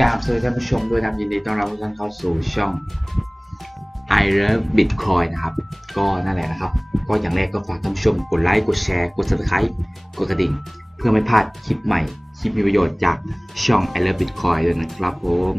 กราบสวัสดีท่านผู้ชมด้วยนะครับยินดีต้อนรับทุกท่านเข้าสู่ช่อง I love Bitcoin นะครับ ก็นั่นแหละนะครับ ก็อย่างแรกก็ฝากท่านผู้ชมกดไลค์กดแชร์กด subscribe กดกระดิ่ง เพื่อไม่พลาดคลิปใหม่ คลิปมีประโยชน์จากช่อง I love Bitcoin ด้วยนะครับผม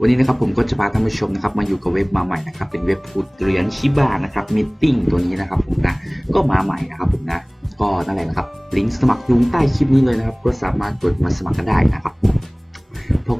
วันนี้นะครับผมก็จะพาท่านผู้ชมนะครับมาอยู่กับเว็บมาใหม่นะครับเป็นเว็บพูดเหรียญชิบานะครับมิ팅ตัวนี้นะครับผมนะก็มาใหม่นะครับผมนะก็นั่นแหละนะครับลิงก์สมัครอยู่ใต้คลิปนี้เลยนะครับก็สามารถกดมาสมัครกันได้นะครับ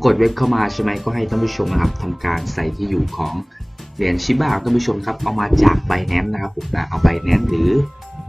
กดเว็บเข้ามาใช่ไหมก็ให้ท่านผู้ชมนะครับทำการใส่ที่อยู่ของเหรียญชิบะท่านผู้ชมครับเอามาจากไบแนนนะครับผมนะเอาไบแนนหรือ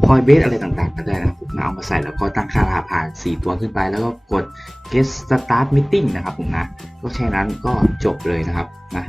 คอยเบสอะไรต่างๆ ก็ได้นะครับผมนะเอามาใส่แล้วก็ตั้งค่าราคาผ่าน 4 ตัวขึ้นไป แล้วก็กด get start meeting นะครับผมนะก็แค่นั้นก็จบเลยนะครับนะ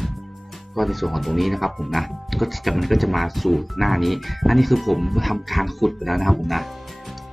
ก็ในส่วนของตรงนี้นะครับผมนะก็จะมันก็จะมาสู่หน้านี้ อันนี้คือผมทำการขุดไปแล้วนะครับผมนะ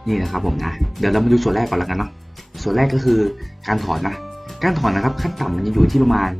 นี่นะครับผมนะ เดี๋ยวเรามาดูส่วนแรกก่อนแล้วกันเนาะส่วนแรกก็คือการถอนนะ การถอนนะครับขั้นต่ำมันจะอยู่ที่ประมาณ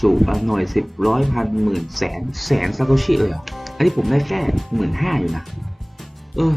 สูงหน่วยสิบร้อยพันหมื่นแสนแสนซาโตชิเลยเหรออันนี้ผมได้แค่หมื่นห้าอยู่นะ เออ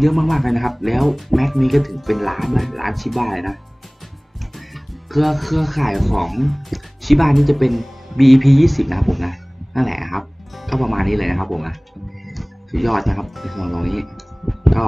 เยอะมากๆเลยนะครับ แล้วแม็กนี้ก็ถึงเป็นล้านนะล้านชิบาเลยนะ เครือเครือข่ายของชิบานี่จะเป็น BEP 20 นะครับผมนะ นั่นแหละครับ ก็ประมาณนี้เลยนะครับผมนะสุดยอดนะครับในส่วนตรงนี้ ก็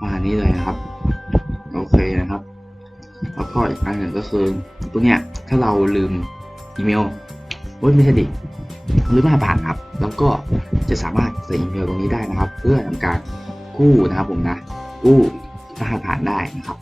ประมาณนี้เลยนะครับ โอเคนะครับ แล้วก็อีกอันหนึ่งก็คือตัวเนี้ยถ้าเราลืมอีเมลโอ้ยไม่ใช่ดิลืมรหัสผ่านครับ แล้วก็จะสามารถใส่อีเมลตรงนี้ได้นะครับ เพื่อทำการกู้นะครับผมนะกู้รหัสผ่านได้นะครับ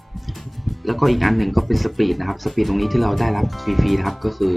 แล้วก็อีกอันหนึ่งก็เป็นสปีดนะครับสปีดตรงนี้ที่เราได้รับฟรีๆนะครับก็คือ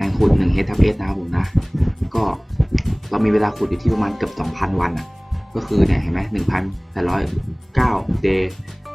การขุด1 h ทับ s นะครับผมนะก็เรามีเวลาขุดอยู่ที่ประมาณเกือบ2,000 วันอะก็คือเนี่ยเห็นไหม1,809 day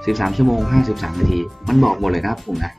13 ชั่วโมง 53 นาที มันบอกหมดเลยนะครับผมนะ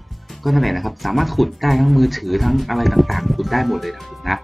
ก็นั่นแหละนะครับ สามารถขุดได้ทั้งมือถือทั้งอะไรต่างๆ ขุดได้หมดเลยนะผมนะ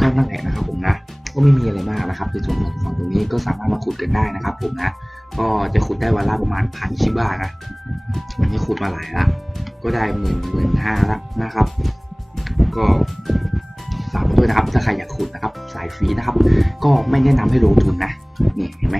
ก็นั่นแหละนะครับผมนะ ก็ไม่มีอะไรมากนะครับในส่วนของของตรงนี้ก็สามารถมาขุดกันได้นะครับผมนะ ก็จะขุดได้วันละประมาณพันชิบ้านะอันนี้ขุดมาหลายละ ก็ได้หมื่นหมื่นห้าละนะครับ ก็ฝากด้วยนะครับ ถ้าใครอยากขุดนะครับ สายฟรีนะครับ ก็ไม่แนะนำให้ลงทุนนะ นี่เห็นไหม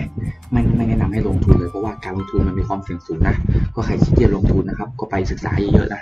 ไม่ไม่แนะนำให้ลงทุนเลยเพราะว่าการลงทุนมันมีความเสี่ยงสูงนะก็ใครขี้เกียจลงทุนนะครับ ก็ไปศึกษาเยอะๆนะ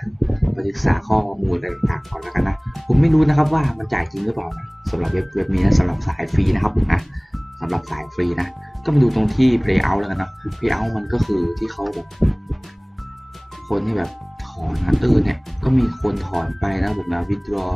ไปศึกษาข้อมูลอะไรต่างๆก่อนแล้วกันนะผมไม่รู้นะครับว่ามันจ่ายจริงหรือเปล่านะสำหรับเว็บเว็บนี้นะสำหรับสายฟรีนะครับนะสำหรับสายฟรีนะก็มาดูตรงที่ play out แล้วกันนะ play out มันก็คือที่เขาแบบคนที่แบบ อนนะเออเนี่ยก็มีคนถอนไปนะผมนะ withdraw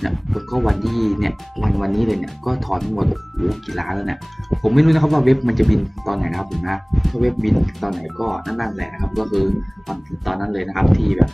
เนี่ยแล้วก็วันที่เนี่ยวันวันนี้เลยเนี่ยก็ถอนทั้งหมดโอ้โหกี่ล้านแล้วเนี่ยผมไม่รู้นะครับว่าเว็บมันจะบินตอนไหนนะครับผมนะถ้าเว็บบินตอนไหนก็นั่นๆแหละนะครับ ก็คือตอนตอนนั้นเลยนะครับที่แบบ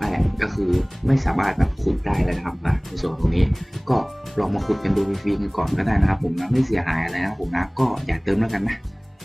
นั่นแหละก็คือไม่สามารถแบบขุดได้เลยนะครับนะในส่วนตรงนี้ก็ลองมาขุดกันดูฟรีๆกันก่อนก็ได้นะครับผมนะไม่เสียหายอะไรนะครับผมนะก็อย่าเติมแล้วกันนะ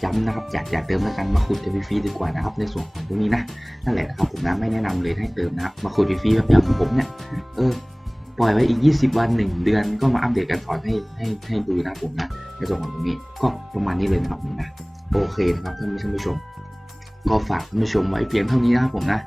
ย้ำนะครับอย่าอย่าเติมแล้วกันมาขุดกันฟรีๆดีกว่านะครับ ในส่วนของตรงนี้นะนั่นแหละนะครับผมนะไม่แนะนำเลยให้เติมนะครับมาขุดฟรีๆแบบอย่างผมเนี่ยเออปล่อยไว้อีก 20 วัน 1 เดือนก็มาอัปเดตกันถอนให้ให้ให้ดูนะผมนะในส่วนของตรงนี้ก็ประมาณนี้เลยนะครับผมนะโอเคนะครับท่านผู้ชม ก็ฝากท่านผู้ชมไว้เพียงเท่านี้นะครับผมนะ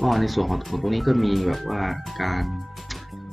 ก็ในส่วนของของตรงนี้ก็มีแบบว่าการ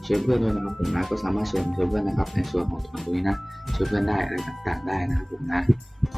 เชิญเพื่อนด้วยนะครับผมนะก็สามารถเชิญเพื่อนนะครับ ในส่วนของตรงนี้นะเชิญเพื่อนได้อะไรต่างๆได้นะครับผมนะ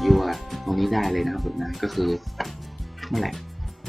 ยัวตรงนี้ได้เลยนะครับผมนะก็คือนั่นแหละ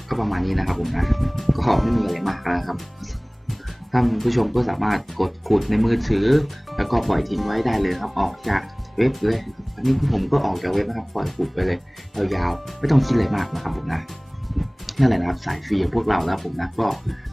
ก็ประมาณนี้นะครับผมนะก็ไม่มีอะไรมากนะครับท่านผู้ชมก็สามารถกดขุดในมือถือ แล้วก็ปล่อยทิ้งไว้ได้เลยครับออกจากเว็บเลยอันนี้ผมก็ออกจากเว็บนะครับปล่อยขุดไปเลยยาวๆไม่ต้องคิดอะไรมากนะครับผมนะนั่นแหละนะครับสายฟรีพวกเราแล้วผมนะก็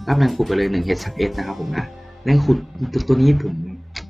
รับแรงขุดไปเลย1 h 1 s นะครับผมนะแรงขุดตัวนี้ผม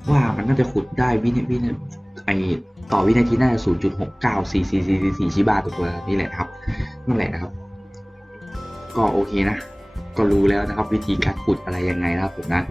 ว่ามันน่าจะขุดได้วินาทีวินา ไอต่อวินาทีน่าจะ0.69 4 4 4 4ชิบาตัวนี้แหละครับนั่นแหละนะครับ ก็โอเคนะ ก็รู้แล้วนะครับ วิธีการขุดอะไรยังไงนะครับผมนะ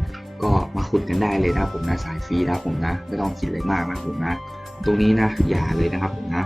ก็มาขุดกันได้เลยนะครับผมนะสายฟรีนะครับผมนะไม่ต้องคิดอะไรมากนะผมนะ ตรงนี้นะอย่าเลยนะครับผมนะ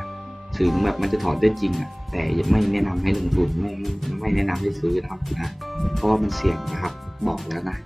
ถึงแบบมันจะถอนได้จริงอะแต่ยังไม่แนะนำให้ลงทุนไม่ไม่แนะนำให้ซื้อนะครับนะเพราะว่ามันเสี่ยงนะครับบอกแล้วนะ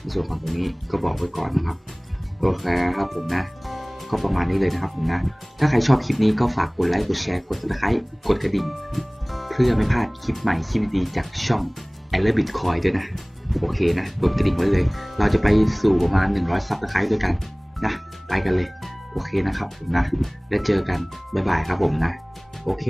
ในส่วนของตรงนี้ก็บอกไว้ก่อนนะครับโอเคครับผมนะ ก็ประมาณนี้เลยนะครับผมนะ ถ้าใครชอบคลิปนี้ก็ฝากกดไลค์กดแชร์กด subscribe กดกระดิ่ง เพื่อไม่พลาดคลิปใหม่คลิปดีจากช่องไอเลอร์บิตคอยด้วยนะ โอเคนะ กดกระดิ่งไว้เลย เราจะไปสู่ประมาณ 100ซับสไครต์ด้วยกันนะไปกันเลย โอเคนะครับผมนะ แล้วเจอกัน บ๊ายบายครับผมนะ โอเค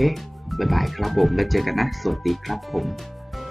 บ๊ายบายครับผม แล้วเจอกันนะ สวัสดีครับผม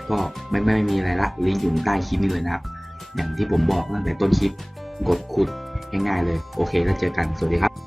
ก็ไม่ไม่มีอะไรละลิงก์อยู่ใต้คลิปนี้เลยนะครับ อย่างที่ผมบอกตั้งแต่ต้นคลิป กดขุด ง่ายๆเลย โอเค แล้วเจอกัน สวัสดีครับ